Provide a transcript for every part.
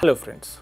Hello friends,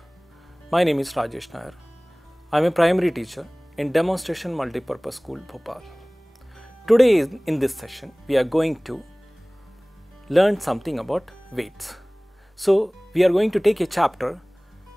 my name is Rajesh Nair. I am a primary teacher in Demonstration Multipurpose School, Bhopal. Today in this session, we are going to learn something about weights. So, we are going to take a chapter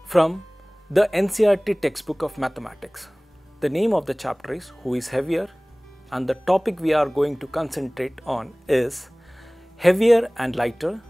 from the NCERT textbook of mathematics. The name of the chapter is Who is Heavier? And the topic we are going to concentrate on is heavier and lighter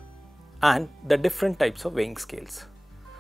and the different types of weighing scales.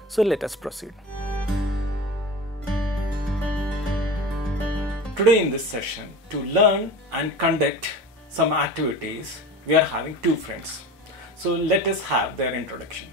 So let us proceed. Today in this session, to learn and conduct some activities, we are having two friends. So let us have their introduction.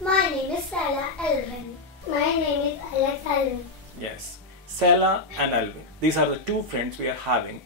My name is Sela Elvin. My name is Alex Elvin. Yes, Sela and Alvin. These are the two friends we are having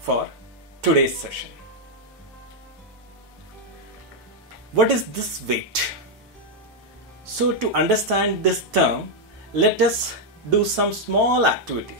for today's session. What is this weight? So, to understand this term, let us do some small activity.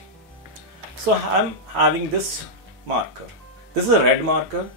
So, I'm having this marker. This is a red marker.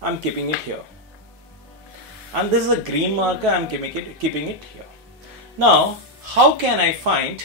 I'm keeping it here. And this is a green marker. I'm keeping it, keeping it here. Now, how can I find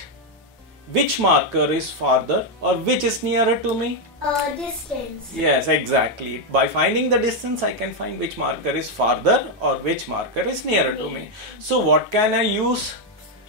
which marker is farther or which is nearer to me? Uh, distance. Yes, exactly. By finding the distance, I can find which marker is farther or which marker is nearer to me. So, what can I use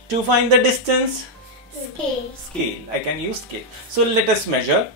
to find the distance? Scale. Scale. I can use scale. So, let us measure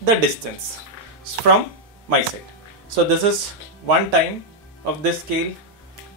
the distance from my side. So, this is one time of this scale,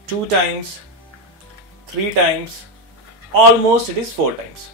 two times, three times, almost it is four times.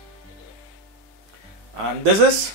And this is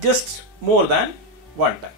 just more than one time.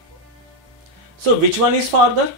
So which one is farther?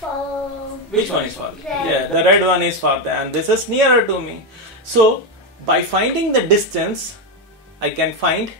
For Which one is farther? Red. Yeah, the red one is farther and this is nearer to me. So by finding the distance, I can find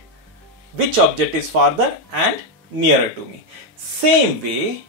which object is farther and nearer to me. Same way,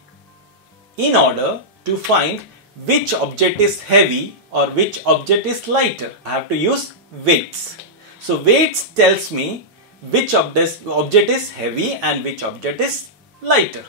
in order to find which object is heavy or which object is lighter, I have to use weights. So weights tells me which of this object is heavy and which object is lighter.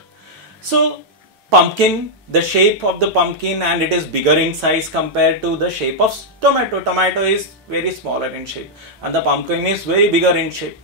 So pumpkin, the shape of the pumpkin and it is bigger in size compared to the shape of tomato. Tomato is very smaller in shape and the pumpkin is very bigger in shape.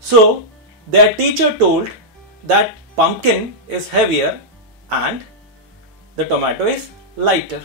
So their teacher told that pumpkin is heavier and the tomato is lighter.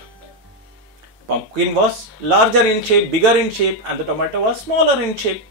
Pumpkin was larger in shape, bigger in shape, and the tomato was smaller in shape.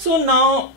So now,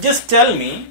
just tell me,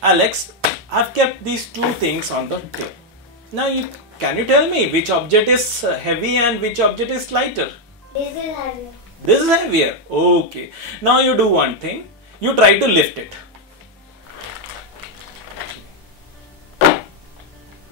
Alex, I've kept these two things on the table. Now, you can you tell me which object is heavy and which object is lighter? this is heavier. This is heavier. Okay. Now you do one thing. You try to lift it.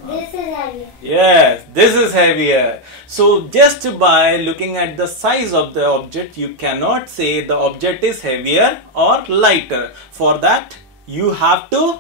This is heavier. Yes, this is heavier. So just by looking at the size of the object, you cannot say the object is heavier or lighter. For that, you have to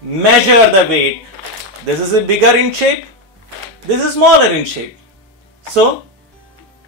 measure the weight. This is bigger in shape. This is smaller in shape. So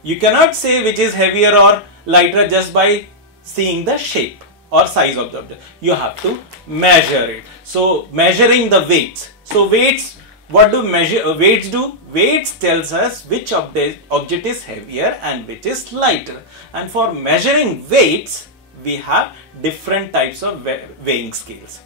you cannot say which is heavier or lighter just by seeing the shape or size of the object. You have to measure it. So measuring the weights. So weights, what do measure uh, weights do? Weights tells us which object, object is heavier and which is lighter. And for measuring weights, we have different types of weighing scales.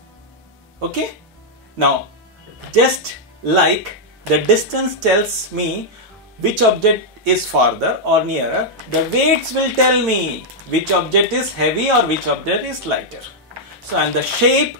Okay? Now, just like the distance tells me which object is farther or nearer, the weights will tell me which object is heavy or which object is lighter. So, and the shape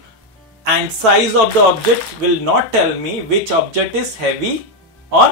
and size of the object will not tell me which object is heavy or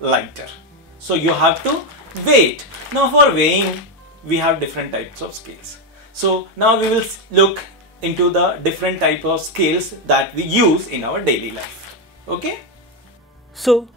lighter. So, you have to weight. Now, for weighing, we have different types of scales. So, now we will look into the different type of scales that we use in our daily life. Okay? So,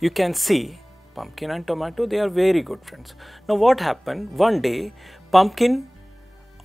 you can see pumpkin and tomato they are very good friends now what happened one day pumpkin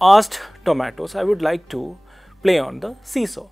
asked tomatoes i would like to play on the seesaw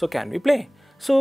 so can we play so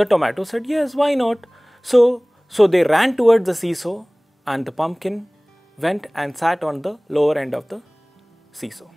the tomato said yes why not so so they ran towards the seesaw and the pumpkin went and sat on the lower end of the seesaw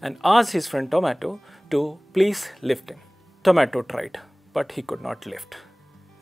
and asked his friend tomato to please lift him tomato tried but he could not lift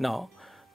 now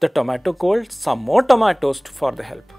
The tomato called some more tomatoes for the help.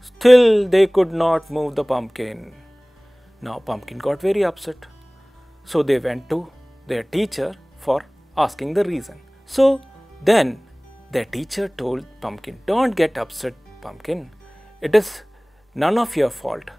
Still, they could not move the pumpkin. Now, pumpkin got very upset. So, they went to their teacher for asking the reason. So, then their teacher told pumpkin, Don't get upset, pumpkin. It is none of your fault.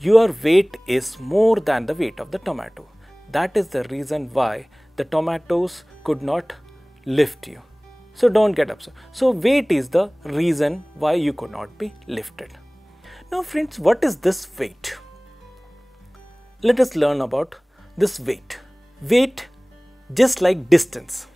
Your weight is more than the weight of the tomato. That is the reason why the tomatoes could not lift you. So don't get upset. So weight is the reason why you could not be lifted. Now friends, what is this weight? Let us learn about this weight. Weight just like distance.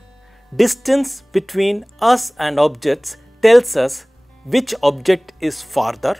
Distance between us and objects tells us which object is farther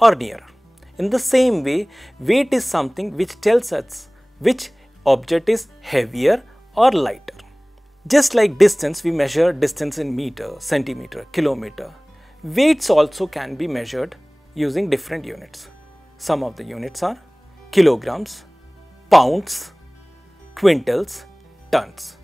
or nearer. In the same way, weight is something which tells us which object is heavier or lighter. Just like distance, we measure distance in meter, centimeter, kilometer. Weights also can be measured using different units. Some of the units are kilograms, pounds, quintals, tons.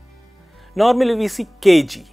Normally we see kg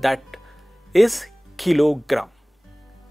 that is kilogram.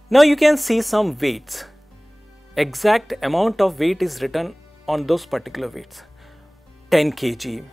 Now you can see some weights. Exact amount of weight is written on those particular weights. 10 kg,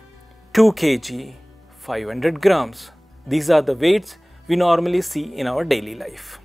2 kg, 500 grams. These are the weights we normally see in our daily life.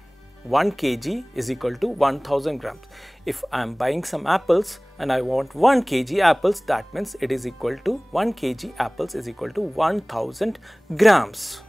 1 kg is equal to 1000 grams. If I am buying some apples and I want 1 kg apples, that means it is equal to 1 kg apples is equal to 1000 grams.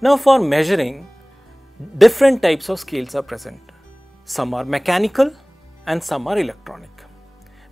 Now for measuring, different types of scales are present. Some are mechanical and some are electronic.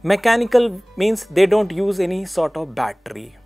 Mechanical means they don't use any sort of battery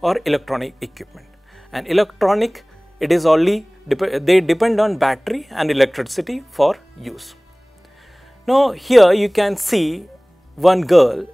or electronic equipment. And electronic, it is only they depend on battery and electricity for use. Now here you can see one girl,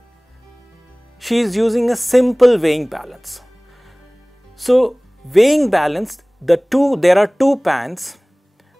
she is using a simple weighing balance. So weighing balance, the two, there are two pans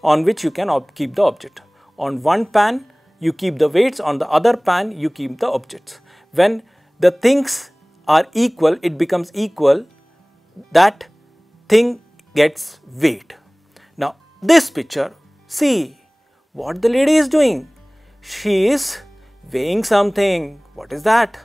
on which you can keep the object. On one pan, you keep the weights, on the other pan you keep the objects. When the things are equal, it becomes equal, that thing gets weight. This picture, see what the lady is doing. She is weighing something. What is that?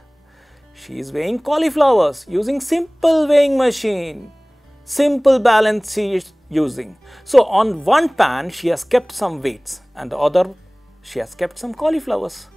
She is weighing cauliflowers using simple weighing machine. Simple balance she is using. So on one pan she has kept some weights and the other she has kept some cauliflowers.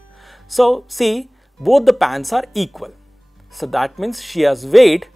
So see both the pans are equal. So that means she has weighed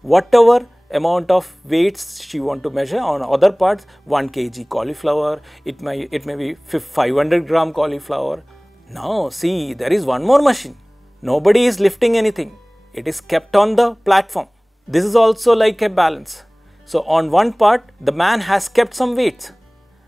whatever amount of weights she want to measure. On other parts 1 kg cauliflower it may it may be 500 gram cauliflower. Now see there is one more machine. Nobody is lifting anything. It is kept on the platform. This is also like a balance. So on one part the man has kept some weights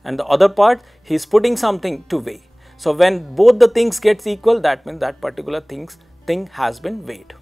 and the other part he is putting something to weigh. So when both the things gets equal, that means that particular things thing has been weighed.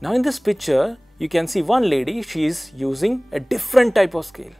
Now in this picture, you can see one lady, she is using a different type of scale.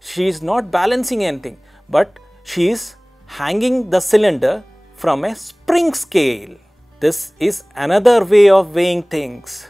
She is not balancing anything, but she is hanging the cylinder from a spring scale. This is another way of weighing things.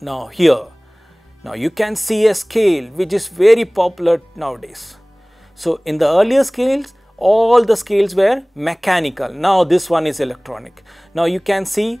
Now here, now you can see a scale which is very popular nowadays. So in the earlier scales, all the scales were mechanical. Now this one is electronic. Now you can see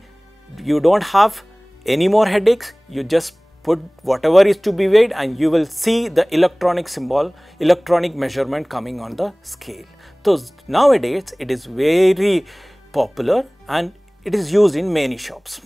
you don't have any more headaches. You just put whatever is to be weighed and you will see the electronic symbol, electronic measurement coming on the scale. So nowadays it is very popular and it is used in many shops.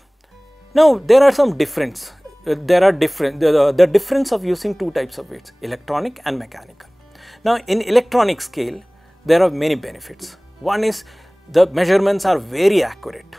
Now there are some difference. Uh, there are different the, the difference of using two types of weights, electronic and mechanical. Now in electronic scale, there are many benefits. One is the measurements are very accurate.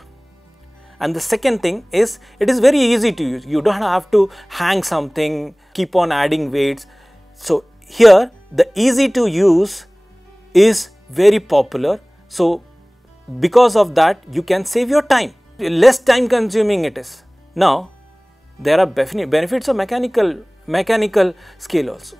And the second thing is it is very easy to use. You don't have to hang something, keep on adding weights. So here the easy to use is very popular. So because of that you can save your time. Less time consuming it is. Now there are benefits of mechanical mechanical scale also.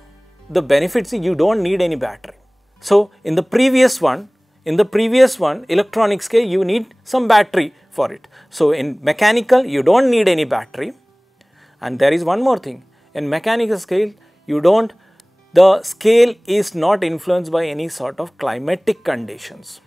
The benefits you don't need any battery. So in the previous one, in the previous one electronic scale you need some battery for it. So in mechanical you don't need any battery and there is one more thing in mechanical scale you don't the scale is not influenced by any sort of climatic conditions.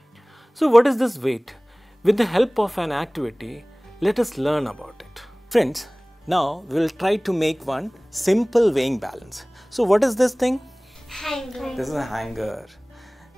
So, what is this weight? With the help of an activity, let us learn about it. Friends, now we will try to make one simple weighing balance. So, what is this thing? Hanger. This is a hanger.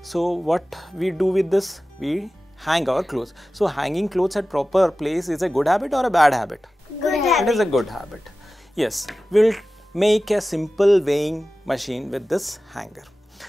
So, what we do with this? We hang our clothes. So, hanging clothes at proper place is a good habit or a bad habit? Good habit. is a good habit. Yes, we'll make a simple weighing machine with this hanger.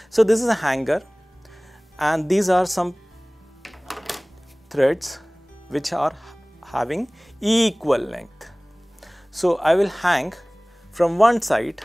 So this is a hanger and these are some threads which are having equal length. So I will hang from one side,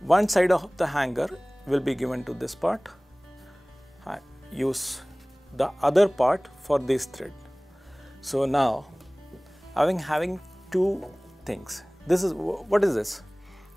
one side of the hanger will be given to this part. Use the other part for this thread. So now, having having two things. This is what is this?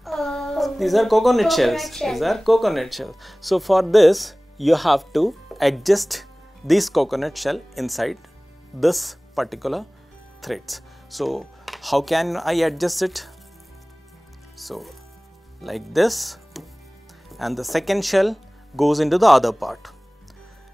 Uh, These are coconut, Coconut shells. shell. These are coconut shells. So for this, you have to adjust this coconut shell inside this particular threads. So how can I adjust it? So like this, and the second shell goes into the other part.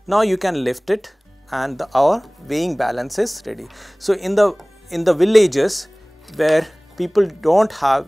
Now you can lift it and the, our weighing balance is ready. So in the in the villages where people don't have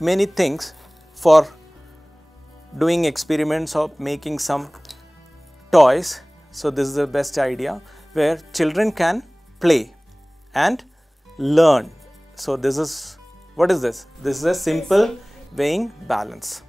many things for doing experiments or making some toys. So this is the best idea where children can play and learn. So this is what is this? This is a simple weighing balance.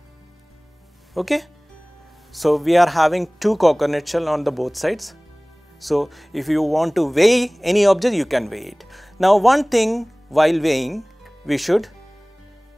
Okay. So we are having two coconut shell on the both sides. So if you want to weigh any object, you can weigh it. Now one thing while weighing, we should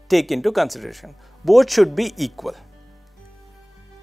take into consideration. Both should be equal.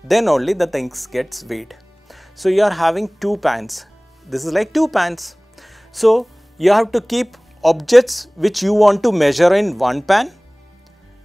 Then only the things gets weighed. So you are having two pans. This is like two pans. So you have to keep objects which you want to measure in one pan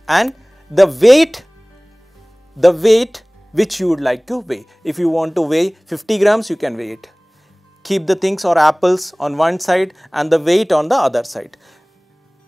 and the weight the weight which you would like to weigh. If you want to weigh 50 grams, you can weigh it. Keep the things or apples on one side and the weight on the other side.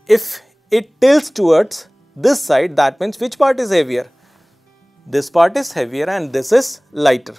If it tilts towards this side, that means which part is heavier? This part is heavier and this is lighter.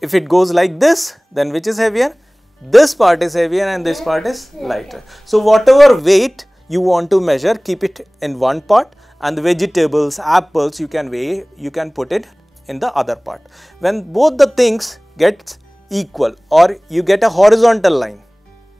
If it goes like this, then which is heavier? This part is heavier and this part is lighter. So, whatever weight you want to measure, keep it in one part and the vegetables, apples you can weigh, you can put it in the other part. When both the things get equal or you get a horizontal line,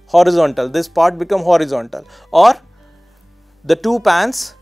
horizontal, this part become horizontal or the two pans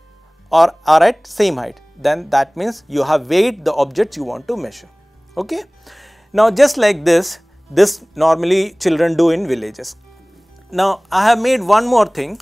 are, are at same height, then that means you have weighed the objects you want to measure. Okay. Now just like this, this normally children do in villages. Now I have made one more thing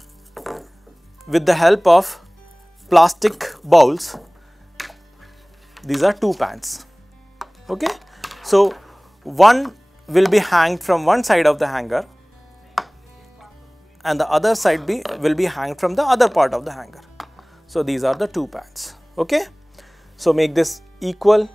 with the help of plastic bowls. These are two pans. Okay. So one will be hanged from one side of the hanger and the other side be will be hanged from the other part of the hanger. So these are the two pans. Okay. So make this equal.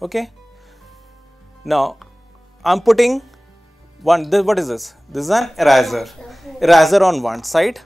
Okay. Now I'm putting one. This, what is this? This is an eraser. Eraser on one side,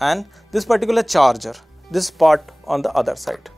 and this particular charger. This part on the other side.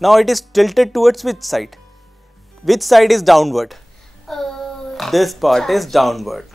Now it is tilted towards which side? Which side is downward? uh, This part is downward,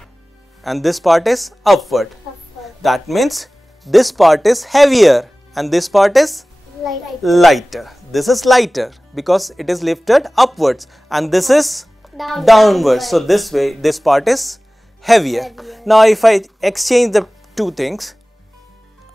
and this part is upward. upward. That means this part is heavier and this part is Like lighter. This is lighter because it is lifted upwards and this is Down- downward. So this way this part is heavier. Heavier. Now if I exchange the two things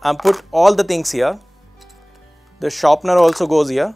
and put all the things here, the sharpener also goes here.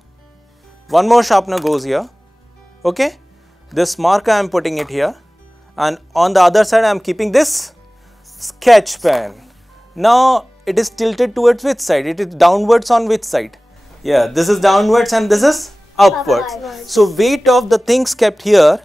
One more sharpener goes here. Okay. This marker I am putting it here and on the other side I am keeping this sketch pen. Now it is tilted towards which side? It is downwards on which side? Yeah, this is downwards and this is upwards. Upwards. So weight of the things kept here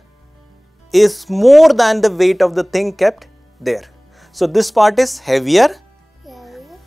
is more than the weight of the thing kept there. So this part is heavier.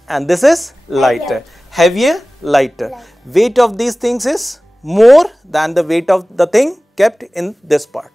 And this is lighter. Lighter. Heavier, lighter. Lighter. Weight of these things is more than the weight of the thing kept in this part.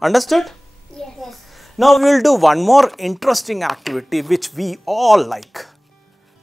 Understood? Yes. Now we will do one more interesting activity which we all like.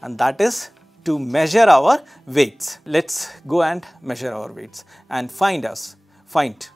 and that is to measure our weights. Let's go and measure our weights and find us, find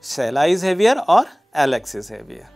Sela is heavier or Alex is heavier.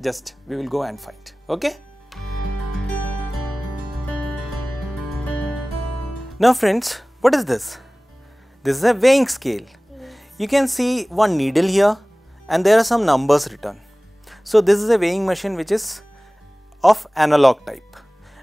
Just we will go and find, okay? Now friends, what is this? This is a weighing scale. You can see one needle here and there are some numbers written. So this is a weighing machine which is of analog type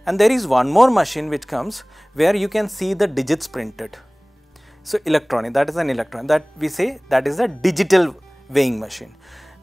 and there is one more machine which comes where you can see the digits printed. So electronic that is an electron that we say that is a digital weighing machine.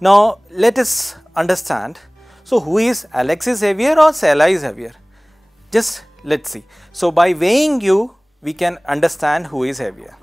Now let us understand so who is Alex is heavier or Sela is heavier? Just let us see. So by weighing you we can understand who is heavier.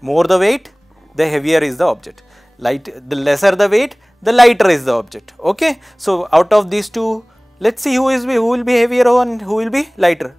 More the weight, the heavier is the object. Light, the lesser the weight, the lighter is the object. Okay. So out of these two, let's see who is who will be heavier and who will be lighter.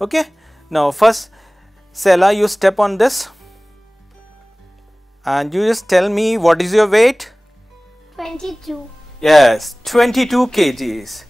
Okay. Now first, Sela, you step on this, and you just tell me what is your weight. 22. Yes, 22 kgs.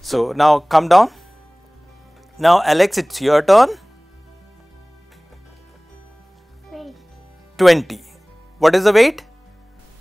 So now come down. Now Alex, it's your turn. 20. What is the weight?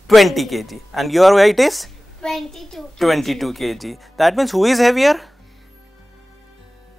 20 kg. And your weight is? 22. 22 kg. That means who is heavier?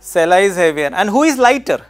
Sela is heavier. And who is lighter?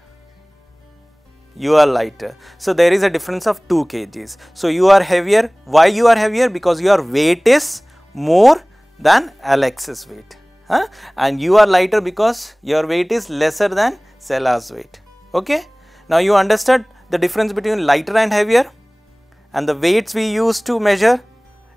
You are lighter. So there is a difference of 2 kgs. So you are heavier. Why you are heavier? Because your weight is more than Alex's weight. Huh? And you are lighter because your weight is lesser than Sela's weight. Okay. Now you understood the difference between lighter and heavier and the weights we use to measure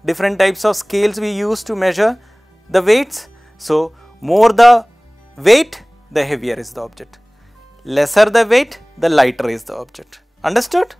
different types of scales we use to measure the weights. So, more the weight the heavier is the object, lesser the weight the lighter is the object. Understood?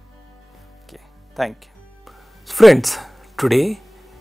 Okay, thank you. Friends, today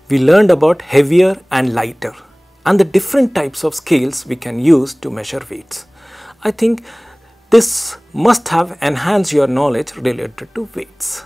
we learned about heavier and lighter and the different types of scales we can use to measure weights. I think this must have enhanced your knowledge related to weights.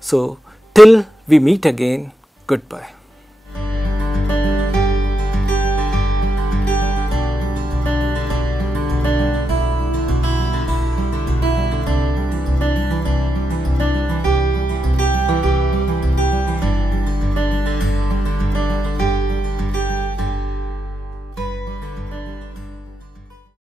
So, till we meet again, goodbye.